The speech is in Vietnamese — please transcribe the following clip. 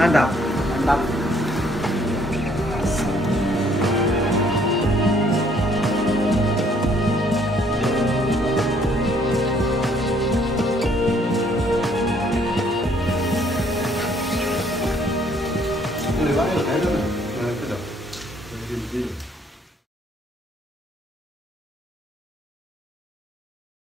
mantap mantap Ini banyak, ada. Nah, itu dah.